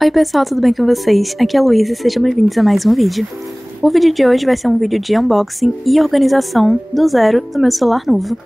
Oi pessoal, tudo bem com vocês? Aqui é a Luísa e sejam bem-vindos a mais um vídeo. O vídeo de hoje vai ser um vídeo de unboxing e organização do zero do meu celular novo.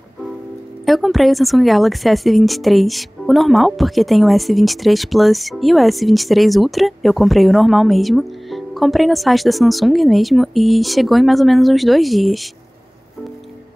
Eu comprei o Samsung Galaxy S23, o normal, porque tem o S23 Plus e o S23 Ultra, eu comprei o normal mesmo. Comprei no site da Samsung mesmo e chegou em mais ou menos uns dois dias.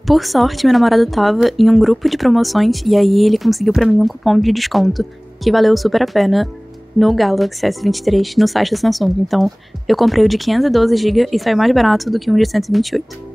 Por sorte, meu namorado tava em um grupo de promoções e aí ele conseguiu para mim um cupom de desconto que valeu super a pena no Galaxy S23 no site da Samsung. Então, eu comprei o de 512GB e saiu mais barato do que um de 128.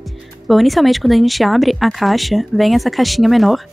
Bom, inicialmente quando a gente abre a caixa, vem essa caixinha menor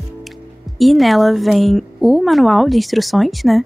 e nela vem o manual de instruções, né?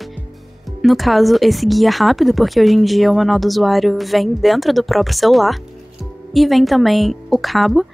No caso, esse guia rápido, porque hoje em dia o manual do usuário vem dentro do próprio celular. E vem também o cabo,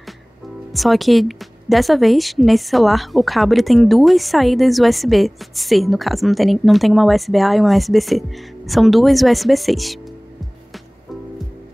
só que Dessa vez, nesse celular, o cabo ele tem duas saídas USB-C, no caso, não tem, não tem uma USB-A e uma USB-C. São duas USB-Cs.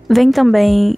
Vem também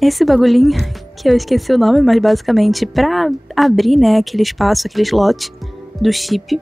esse bagulhinho, que eu esqueci o nome, mas basicamente para abrir, né, aquele espaço, aquele slot do chip.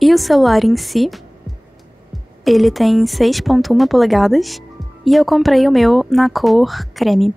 E o celular em si, ele tem 6.1 polegadas e eu comprei o meu na cor creme.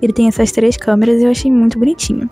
Ele tem essas três câmeras e eu achei muito bonitinho.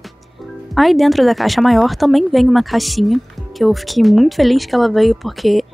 Aí dentro da caixa maior também vem uma caixinha, que eu fiquei muito feliz que ela veio porque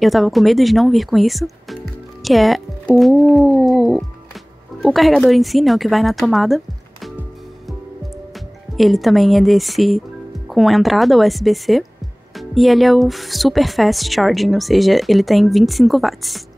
eu tava com medo de não vir com isso, que é o o carregador em si, né, o que vai na tomada. Ele também é desse com entrada USB-C e ele é o super fast charging, ou seja, ele tem 25 watts.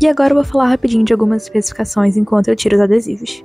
E agora eu vou falar rapidinho de algumas especificações enquanto eu tiro os adesivos.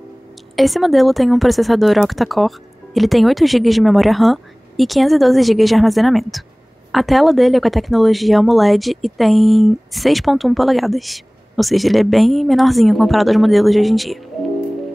Esse modelo tem um processador octa-core, ele tem 8 GB de memória RAM e 512 GB de armazenamento. A tela dele é com a tecnologia AMOLED e tem 6.1 polegadas, ou seja, ele é bem menorzinho comparado aos modelos de hoje em dia.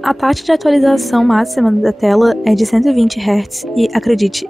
A taxa de atualização máxima da tela é de 120 Hz e, acredite,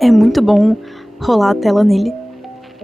é muito bom rolar a tela nele.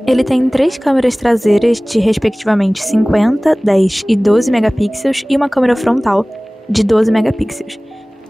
Ele tem três câmeras traseiras de respectivamente 50, 10 e 12 megapixels e uma câmera frontal de 12 megapixels.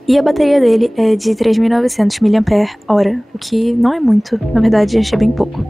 E a bateria dele é de 3.900 mAh, o que não é muito, na verdade achei bem pouco.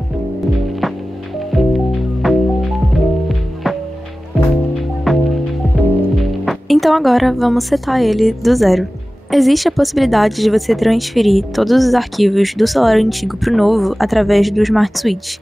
Então agora vamos setar ele do zero. Existe a possibilidade de você transferir todos os arquivos do celular antigo para o novo através do Smart Switch.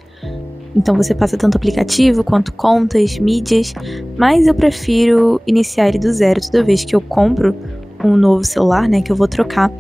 Então você passa tanto aplicativo quanto contas, mídias, mas eu prefiro iniciar ele do zero toda vez que eu compro um novo celular, né, que eu vou trocar,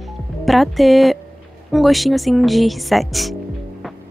para ter um gostinho assim de reset.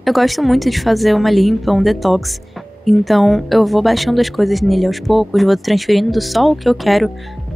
Eu gosto muito de fazer uma limpa, um detox, então eu vou baixando as coisas nele aos poucos, vou transferindo só o que eu quero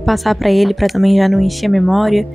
passar para ele para também já não encher a memória.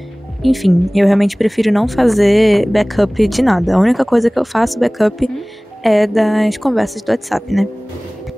Enfim, eu realmente prefiro não fazer backup de nada. A única coisa que eu faço backup uhum é das conversas do WhatsApp, né?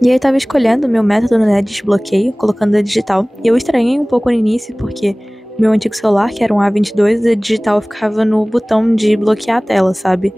E aí eu tava escolhendo o meu método né, de desbloqueio, colocando a digital. E eu estranhei um pouco no início, porque meu antigo celular, que era um A22, a digital ficava no botão de bloquear a tela, sabe?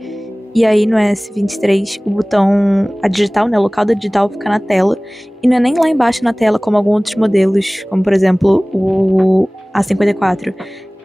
E aí no S23, o botão, a digital, né, o local da digital fica na tela. E não é nem lá embaixo na tela, como alguns outros modelos, como por exemplo o A54.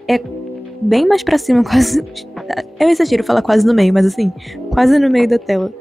É bem mais pra cima, quase. Eu exagero falar quase no meio, mas assim, quase no meio da tela.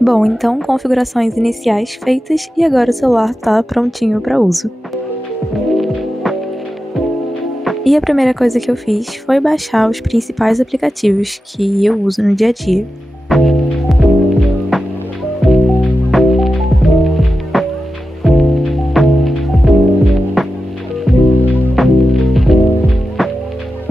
Bom, então configurações iniciais feitas e agora o celular está prontinho para uso. E a primeira coisa que eu fiz foi baixar os principais aplicativos que eu uso no dia a dia.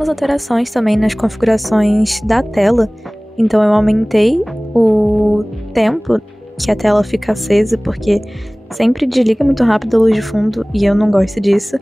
Algumas alterações também nas configurações da tela. Então eu aumentei o tempo que a tela fica acesa, porque sempre desliga muito rápido a luz de fundo e eu não gosto disso.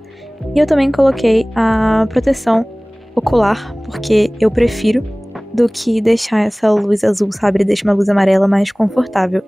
E eu também coloquei a proteção ocular, porque eu prefiro do que deixar essa luz azul, sabe? Deixa uma luz amarela mais confortável.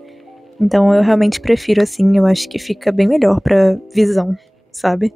Então eu realmente prefiro assim, eu acho que fica bem melhor para visão, sabe?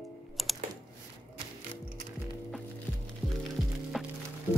E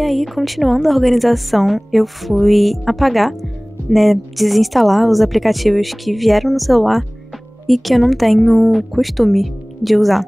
aí, continuando a organização, eu fui apagar né, desinstalar os aplicativos que vieram no celular e que eu não tenho costume de usar.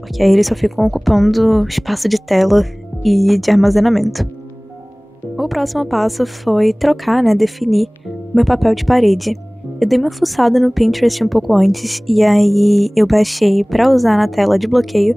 Porque aí eles só ficam ocupando espaço de tela e de armazenamento. O próximo passo foi trocar, né, definir meu papel de parede. Eu dei uma fuçada no Pinterest um pouco antes e aí eu baixei para usar na tela de bloqueio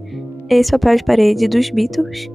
esse papel de parede dos Beatles,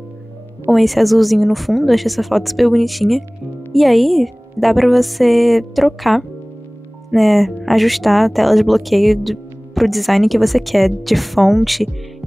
com esse azulzinho no fundo, achei essa foto super bonitinha. E aí dá para você trocar, né, ajustar a tela de bloqueio do, pro design que você quer, de fonte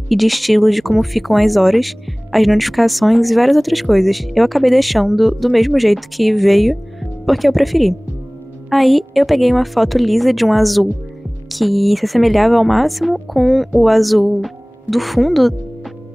e de estilo de como ficam as horas, as notificações e várias outras coisas. Eu acabei deixando do mesmo jeito que veio, porque eu preferi. Aí eu peguei uma foto lisa de um azul que se assemelhava ao máximo com o azul do fundo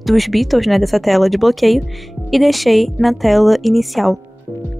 dos Beatles, né, dessa tela de bloqueio, e deixei na tela inicial.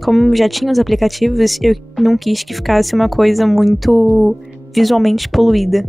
Como já tinha os aplicativos, eu não quis que ficasse uma coisa muito visualmente poluída.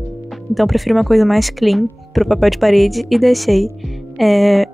Então prefiro uma coisa mais clean pro papel de parede e deixei é,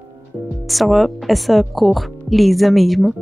só essa cor lisa mesmo.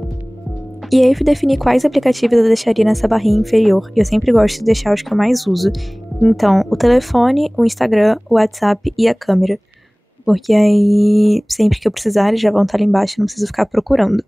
E aí eu defini quais aplicativos eu deixaria nessa barrinha inferior. Eu sempre gosto de deixar os que eu mais uso. Então, o telefone, o Instagram, o WhatsApp e a câmera. Porque aí, sempre que eu precisar, eles já vão estar ali embaixo, não preciso ficar procurando.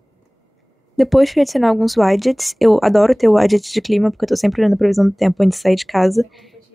Depois fui adicionar alguns widgets. Eu adoro ter o widget de clima, porque eu tô sempre olhando a previsão do tempo antes de sair de casa.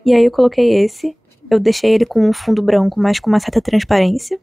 E aí eu coloquei esse. Eu deixei ele com um fundo branco, mas com uma certa transparência.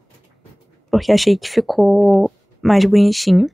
Porque achei que ficou mais bonitinho.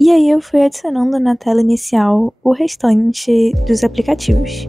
E aí eu fui adicionando na tela inicial o restante dos aplicativos.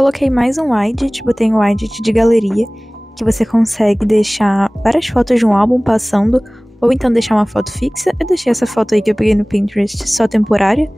Coloquei mais um widget, botei um widget de galeria, que você consegue deixar várias fotos de um álbum passando, ou então deixar uma foto fixa. Eu deixei essa foto aí que eu peguei no Pinterest só temporária,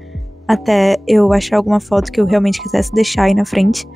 até eu achar alguma foto que eu realmente quisesse deixar aí na frente.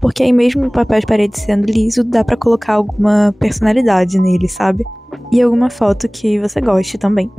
Porque aí mesmo o papel de parede sendo liso, dá para colocar alguma personalidade nele, sabe? E alguma foto que você goste também.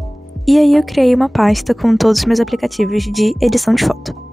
E aí eu criei uma pasta com todos os meus aplicativos de edição de foto.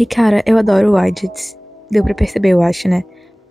E cara, eu adoro widgets. Deu pra perceber, eu acho, né?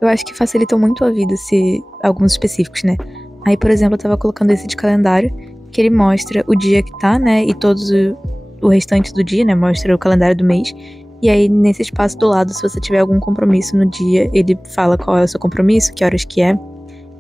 Eu acho que facilitou muito a vida se alguns específicos, né? Aí, por exemplo, eu tava colocando esse de calendário, que ele mostra o dia que tá, né? E todos o, o restante do dia, né? Mostra o calendário do mês. E aí, nesse espaço do lado, se você tiver algum compromisso no dia, ele fala qual é o seu compromisso, que horas que é.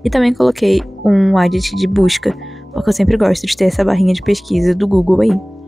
E também coloquei um widget de busca, porque eu sempre gosto de ter essa barrinha de pesquisa do Google aí.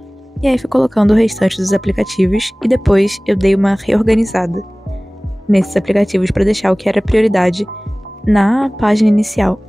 E aí fui colocando o restante dos aplicativos e depois eu dei uma reorganizada nesses aplicativos para deixar o que era prioridade na página inicial.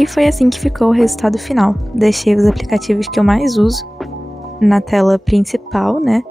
E foi assim que ficou o resultado final. Deixei os aplicativos que eu mais uso na tela principal, né?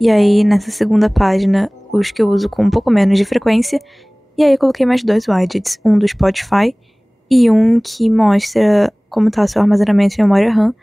E aí, nessa segunda página, os que eu uso com um pouco menos de frequência. E aí, eu coloquei mais dois widgets: um do Spotify e um que mostra como está o seu armazenamento em memória RAM.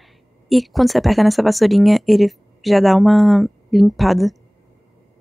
E quando você aperta nessa vassourinha, ele já dá uma limpada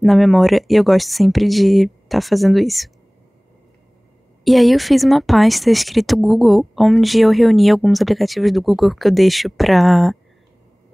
na memória. E eu gosto sempre de estar tá fazendo isso. E aí eu fiz uma pasta escrito Google, onde eu reuni alguns aplicativos do Google que eu deixo para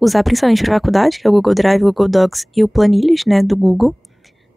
usar principalmente para faculdade, que é o Google Drive, o Google Docs e o Planilhas, né, do Google.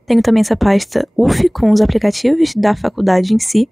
Tenho também essa pasta UF com os aplicativos da faculdade em si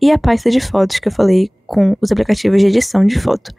e a pasta de fotos que eu falei com os aplicativos de edição de foto.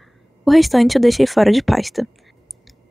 O restante eu deixei fora de pasta.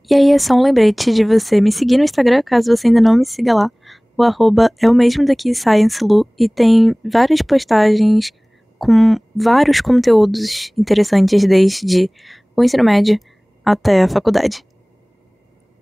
E aí é só um lembrete de você me seguir no Instagram, caso você ainda não me siga lá. O arroba é o mesmo daqui, ScienceLu, e tem várias postagens com vários conteúdos interessantes desde o ensino médio até a faculdade.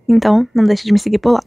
Então, não deixe de me seguir por lá.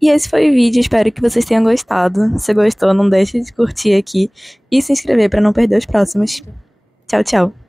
E esse foi o vídeo, espero que vocês tenham gostado. Se gostou, não deixe de curtir aqui e se inscrever para não perder os próximos. Tchau, tchau!